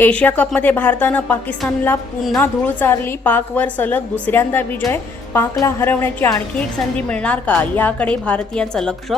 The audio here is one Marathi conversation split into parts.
एशिया कपमध्ये भारतानं पाकिस्तानला पुन्हा धूळ चारली. पाकवर सलग दुसऱ्यांदा विजय. पाकला हरवण्याची आणखी एक संधी मिळणार का? याकडे भारतीयांचं लक्ष.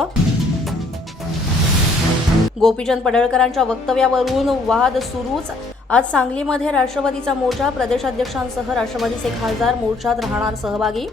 गोपीचंद पडळकरांच्या वक्तव्यावरून वाद सुरूच. आज सांगलीमध्ये राष्ट्रवादीचा मोर्चा. प्रदेशाध्यक्षांसह राष्ट्रवादीचे खासदार मोर्चात राहणार सहभागी.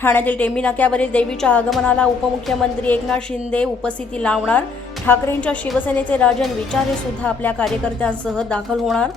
ठाण्यातील टेंबी नाक्यावरील देवीच्या आगमनाला उपमुख्यमंत्री एकनाथ शिंदे उपस्थिती लावणार. ठाकरेंच्या शिवसेनेचे राजन विचारे सुद्धा आपल्या कार्यकर्त्यांसह दाखल होणार.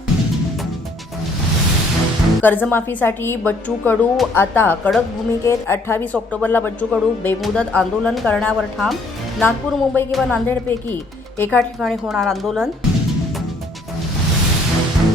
कर्जमाफीसाठी बच्चू कडू आता कडक भूमिकेत अठ्ठावीस ऑक्टोबरला बच्चू कडू बेमुदत आंदोलन करण्यावर ठाम. नागपूर मुंबई किंवा नांदेडपैकी एका ठिकाणी होणार आंदोलन.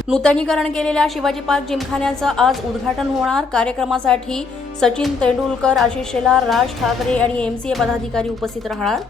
नूतनीकरण केलेल्या शिवाजी पार्क जिमखान्याचं आज उद्घाटन होणार. कार्यक्रमासाठी सचिन तेंडुलकर आशिष शेलार राज ठाकरे आणि एमसीए पदाधिकारी उपस्थित राहणार.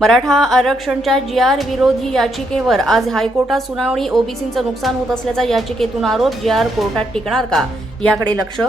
मराठा आरक्षणच्या जी आर विरोधी याचिकेवर आज हायकोर्टात सुनावणी ओबीसींचं नुकसान होत असल्याचा याचिकेतून आरोप जी आर कोर्टात टिकणार का? याकडे लक्ष.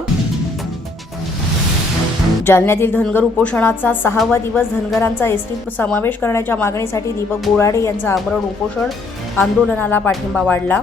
जालन्यातील धनगर उपोषणाचा सहावा दिवस धनगरांचा एसटीत समावेश करण्याच्या मागणीसाठी दीपक बोराडे यांचं आमरण उपोषण आंदोलनाला पाठिंबा वाढला.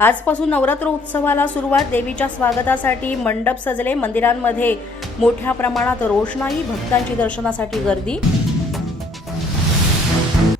आजपासून नवरात्र उत्सवाला सुरुवात देवीच्या स्वागतासाठी मंडप सजले मंदिरांमध्ये. मोठ्या प्रमाणात रोषणाई भक्तांची दर्शनासाठी गर्दी.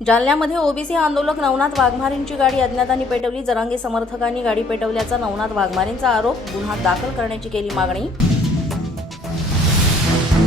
जालन्यामध्ये ओबीसी आंदोलक नवनाथ वाघमारेंची गाडी अज्ञातांनी पेटवली. जरांगे समर्थकांनी गाडी पेटवल्याचा नवनाथ वाघमारेंचा आरोप. गुन्हा दाखल करण्याची केली मागणी.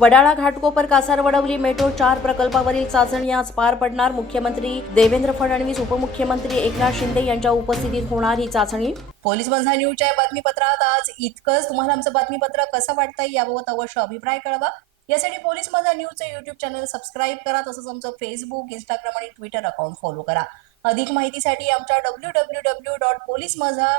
वडाळा घाटकोपर कासारवडवली मेट्रो चार प्रकल्पावरील चाचणी आज पार पडणार. मुख्यमंत्री देवेंद्र फडणवीस उपमुख्यमंत्री एकनाथ शिंदे यांच्या उपस्थितीत होणार ही चाचणी. पोलीस बंधा न्यूजच्या बातमीपत्रात आज इतकंच. तुम्हाला आमचं बातमीपत्र कसं वाटतंय याबाबत अवश्य अभिप्राय कळवा. यासाठी पोलीस माझा न्यूजचं युट्यूब चॅनल सबस्क्राईब करा तसंच आमचं फेसबुक इंस्टाग्राम आणि ट्विटर अकाउंट फॉलो करा. अधिक माहितीसाठी आमच्या W W W dot police Majha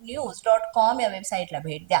news dot com या वेबसाईटला भेट द्या.